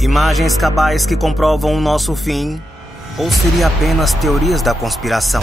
Imagens cabais que comprovam o nosso fim? Ou seria apenas teorias da conspiração?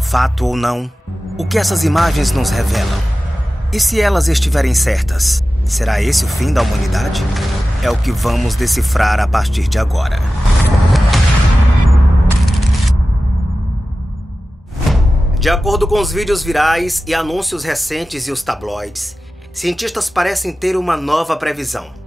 Fato ou não? O que essas imagens nos revelam? E se elas estiverem certas, será esse o fim da humanidade? É o que vamos decifrar a partir de agora. De acordo com os vídeos virais e anúncios recentes e os tabloides, cientistas parecem ter uma nova previsão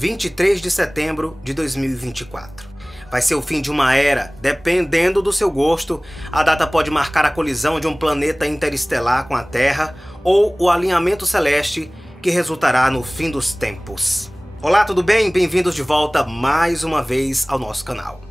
23 de setembro de 2024. Vai ser o fim de uma era, dependendo do seu gosto. A data pode marcar a colisão de um planeta interestelar com a Terra ou o alinhamento celeste que resultará no fim dos tempos. Olá, tudo bem? Bem-vindos de volta mais uma vez ao nosso canal.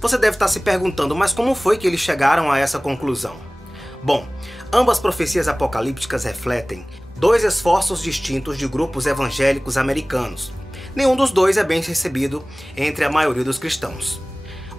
Você deve estar se perguntando, mas como foi que eles chegaram a essa conclusão? Bom, ambas profecias apocalípticas refletem dois esforços distintos de grupos evangélicos americanos, nenhum dos dois é bem recebido entre a maioria dos cristãos.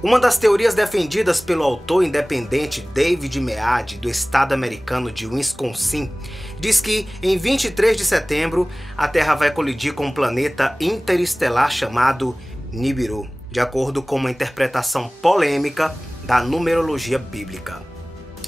Uma das teorias defendidas pelo autor independente David Mead, do estado americano de Wisconsin, diz que em 23 de setembro a Terra vai colidir com um planeta interestelar chamado Nibiru, de acordo com uma interpretação polêmica da numerologia bíblica.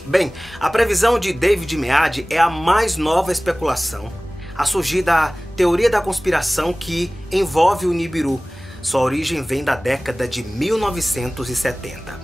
Bem, a previsão de David Mead é a mais nova especulação a surgir da teoria da conspiração que envolve o Nibiru. Sua origem vem da década de 1970.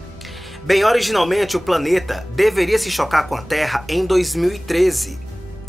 Bem, originalmente o planeta deveria se chocar com a Terra em 2013.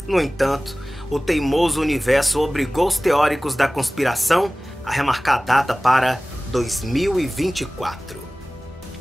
No entanto, o teimoso universo obrigou os teóricos da conspiração a remarcar a data para 2024.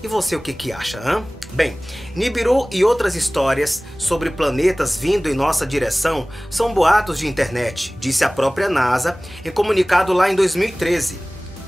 E você o que, que acha, hã? Bem, Nibiru e outras histórias sobre planetas vindo em nossa direção são boatos de internet, disse a própria NASA em comunicado lá em 2013.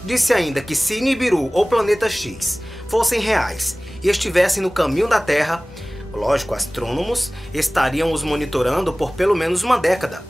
Disse ainda que se Nibiru ou Planeta X fossem reais e estivessem no caminho da Terra, lógico, astrônomos estariam os monitorando por pelo menos uma década.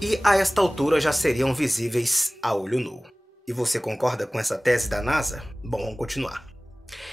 E a esta altura já seriam visíveis a olho nu. E você concorda com essa tese da NASA? Bom, vamos continuar.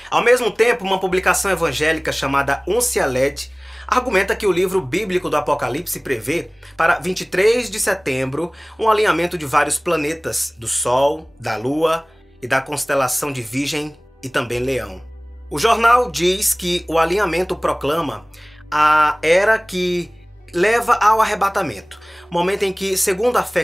Ao mesmo tempo, uma publicação evangélica chamada Uncialed argumenta que o livro bíblico do Apocalipse prevê, para 23 de setembro, um alinhamento de vários planetas, do Sol, da Lua e da constelação de Virgem e também Leão. O jornal diz que o alinhamento proclama a era que leva ao arrebatamento, momento em que, segundo a fé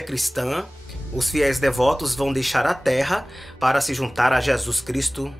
cristã, os fiéis devotos vão deixar a terra para se juntar a Jesus Cristo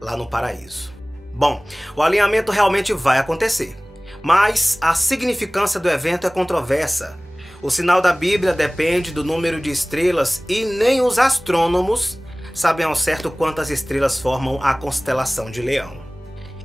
lá no paraíso. Bom, o alinhamento realmente vai acontecer, mas a significância do evento é controversa. O sinal da Bíblia depende do número de estrelas e nem os astrônomos sabem ao certo quantas estrelas formam a constelação de Leão.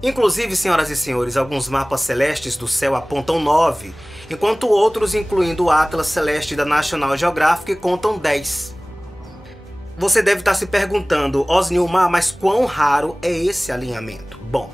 Inclusive, senhoras e senhores, alguns mapas celestes do céu apontam nove, enquanto outros, incluindo o Atlas Celeste da National Geographic, contam dez. Você deve estar se perguntando, Osnilmar, mas quão raro é esse alinhamento? Bom,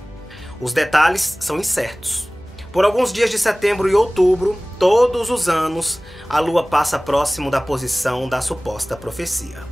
os detalhes são incertos. Por alguns dias de setembro e outubro, todos os anos, a Lua passa próximo da posição da suposta profecia.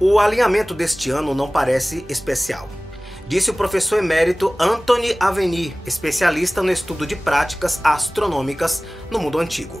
O alinhamento deste ano não parece especial, disse o professor emérito Anthony Aveni, especialista no estudo de práticas astronômicas no mundo antigo.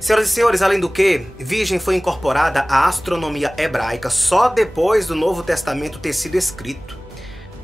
Senhoras e senhores, além do que, Virgem foi incorporada à astronomia hebraica só depois do Novo Testamento ter sido escrito.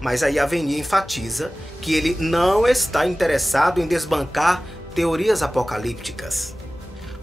Mas aí Aveni enfatiza que ele não está interessado em desbancar teorias apocalípticas.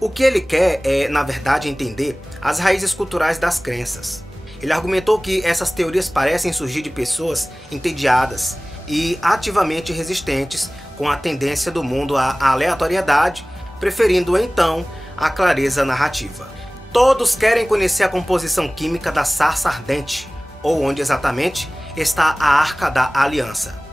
O que ele quer é, na verdade, entender as raízes culturais das crenças. Ele argumentou que essas teorias parecem surgir de pessoas entediadas e ativamente resistentes com a tendência do mundo à aleatoriedade preferindo então a clareza narrativa. Todos querem conhecer a composição química da sarça ardente, ou onde exatamente está a Arca da Aliança.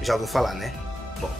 Já ouviu falar, né? Bom,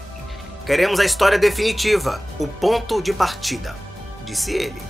queremos a história definitiva, o ponto de partida, disse ele.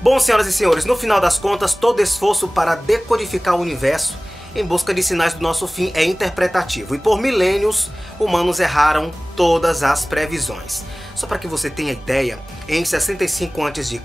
Bom, senhoras e senhores, no final das contas, todo esforço para decodificar o universo em busca de sinais do nosso fim é interpretativo, e por milênios, humanos erraram todas as previsões. Só para que você tenha ideia, em 65 a.C.,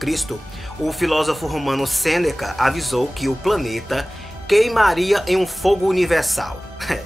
o filósofo romano Sêneca avisou que o planeta queimaria em um fogo universal.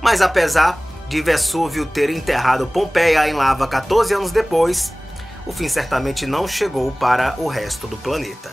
Mas apesar de Vesúvio ter enterrado Pompeia em lava 14 anos depois, o fim certamente não chegou para o resto do planeta.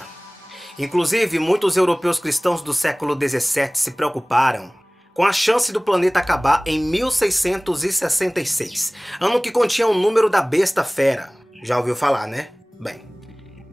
Inclusive, muitos europeus cristãos do século 17 se preocuparam com a chance do planeta acabar em 1666, ano que continha o número da besta fera. Já ouviu falar, né? Bem,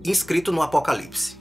inscrito no Apocalipse.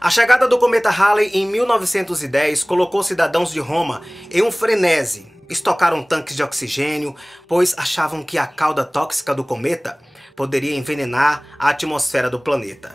A chegada do cometa Halley em 1910 colocou cidadãos de Roma em um frenesi. Estocaram tanques de oxigênio, pois achavam que a cauda tóxica do cometa poderia envenenar a atmosfera do planeta.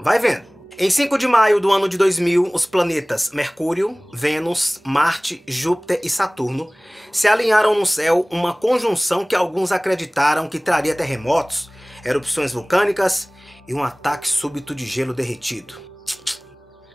Vai vendo. Em 5 de maio do ano de 2000, os planetas Mercúrio, Vênus, Marte, Júpiter e Saturno se alinharam no céu uma conjunção que alguns acreditaram que traria terremotos, erupções vulcânicas e um ataque súbito de gelo derretido.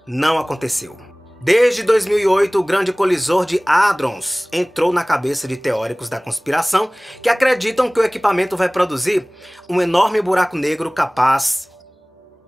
Não aconteceu. Desde 2008, o grande colisor de Hadrons entrou na cabeça de teóricos da conspiração que acreditam que o equipamento vai produzir um enorme buraco negro capaz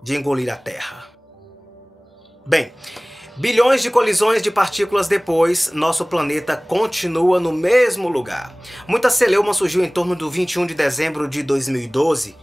de engolir a Terra. Bem, bilhões de colisões de partículas depois, nosso planeta continua no mesmo lugar. Muita celeuma surgiu em torno do 21 de dezembro de 2012.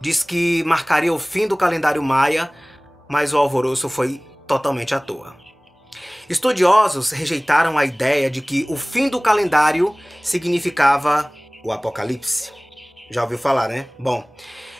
Diz que marcaria o fim do calendário maia, mas o alvoroço foi totalmente à toa. Estudiosos rejeitaram a ideia de que o fim do calendário significava o apocalipse. Já ouviu falar, né? Bom,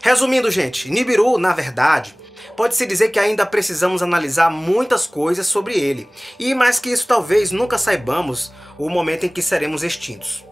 resumindo, gente, Nibiru, na verdade, pode-se dizer que ainda precisamos analisar muitas coisas sobre ele. E mais que isso, talvez nunca saibamos o momento em que seremos extintos.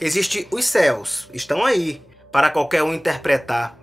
Existem os céus, estão aí, para qualquer um interpretar.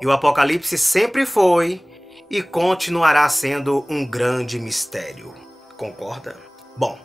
E o Apocalipse sempre foi e continuará sendo um grande mistério. Concorda? Bom,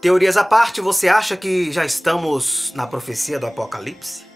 teorias à parte, você acha que já estamos na profecia do Apocalipse?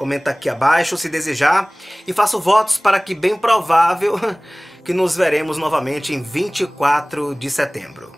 Comenta aqui abaixo se desejar e faço votos para que bem provável que nos veremos novamente em 24 de setembro.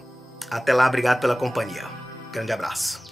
Até lá, obrigado pela companhia. Grande abraço.